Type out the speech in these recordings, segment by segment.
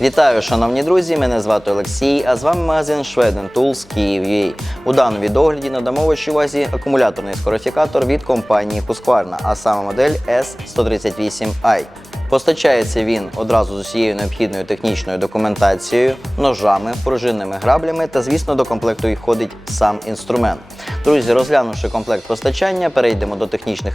Вітаю, шановні друзі! Мене звати Олексій, а з вами магазин Schweden Tools Kyiv.ua. У даному відогляді надамо вашій увазі акумуляторний скорифікатор від компанії Husqvarna, а саме модель S138i. Постачається він одразу з усією необхідною технічною документацією, ножами, пружинними граблями та, звісно, до комплекту і входить сам інструмент. Друзі, розглянувши комплект постачання, перейдемо до технічних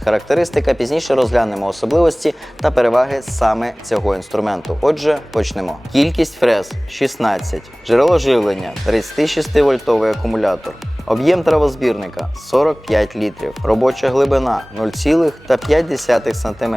характеристик, а пізніше розглянемо особливості та переваги саме цього інструменту. Отже, почнемо. Кількість фрез 16, джерело живлення 36 вольтовий акумулятор. Об'єм травозбірника 45 літрів, робоча глибина 0,5 см,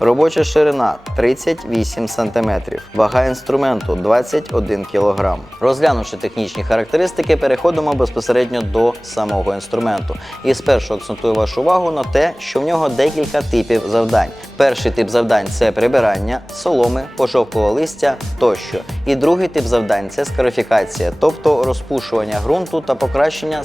робоча ширина 38 см, вага інструменту 21 кг. Розглянувши технічні характеристики, переходимо безпосередньо до самого інструменту. І спершу акцентую вашу увагу на те, що в нього декілька типів завдань. Перший тип завдань це прибирання, соломи, пожовклого листя тощо. І другий тип завдань це скарифікація, тобто розпушування ґрунту та покращення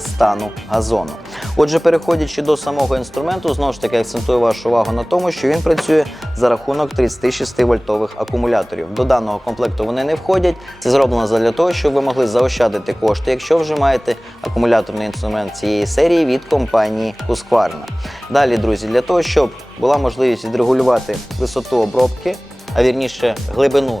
стану газону. Отже, переходячи до самого інструменту, знову ж таки акцентую вашу увагу на тому, що він працює за рахунок 36 вольтових акумуляторів. До даного комплекту вони не входять. Це зроблено для того, щоб ви могли заощадити кошти, якщо вже маєте акумуляторний інструмент цієї серії від компанії Husqvarna. Далі, друзі, для того, щоб була можливість відрегулювати висоту обробки, а вірніше глибину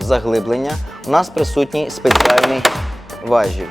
заглиблення, у нас присутній спеціальний важіль.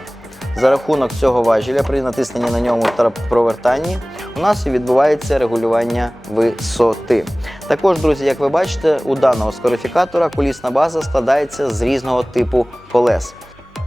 За рахунок цього важеля при натисненні на ньому та провертанні у нас відбувається регулювання висоти. Також, друзі, як ви бачите, у даного скорифікатора колісна база складається з різного типу колес.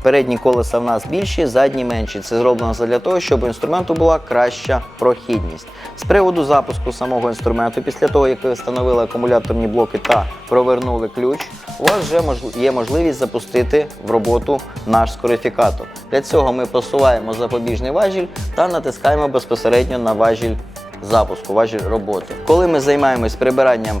Передні колеса в нас більші, задні менші. Це зроблено для того, щоб у інструменту була краща прохідність. З приводу запуску самого інструменту, після того, як ви встановили акумуляторні блоки та провернули ключ, у вас вже є можливість запустити в роботу наш скорифікатор. Для цього ми просуваємо запобіжний важіль та натискаємо безпосередньо на важіль запуску, вашої роботи. Коли ми займаємось прибиранням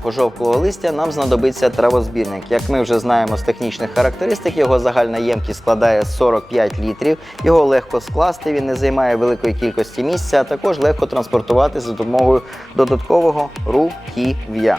пожовклого листя, нам знадобиться травозбірник. Як ми вже знаємо з технічних характеристик, його загальна ємкість складає 45 літрів. Його легко скласти, він не займає великої кількості місця, а також легко транспортувати за допомогою додаткового руків'я.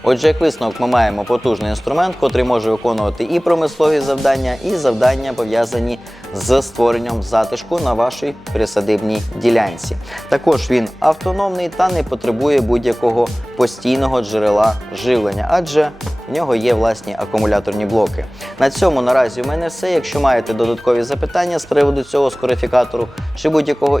Отже, як висновок, ми маємо потужний інструмент, котрий може виконувати і промислові завдання, і завдання пов'язані з створенням затишку на вашій присадибній ділянці. Також він автономний та не потребує будь-якого постійного джерела живлення, адже в нього є власні акумуляторні блоки. На цьому наразі у мене все. Якщо маєте додаткові запитання з приводу цього скорифікатору чи будь-якого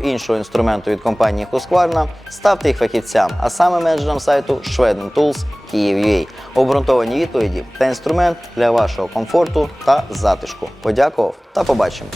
іншого інструменту від компанії Husqvarna, ставте їх фахівцям, а саме менеджерам сайту Schweden Tools Kyiv.ua. Обґрунтовані відповіді та інструмент для вашого комфорту та затишку. Подякував та побачимо.